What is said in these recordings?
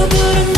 I'm good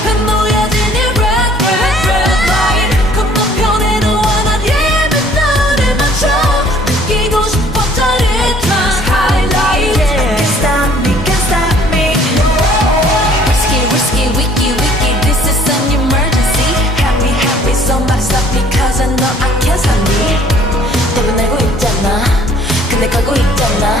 있나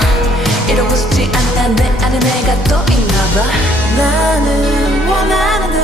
이러고 싶지 않나 내 안에 내가 또 있나 봐. 나는 원하는데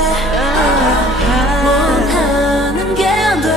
원하는 게 안돼.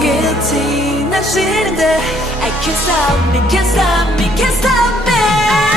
끝이 난 싫은데. I can't stop me can't stop me can't stop me.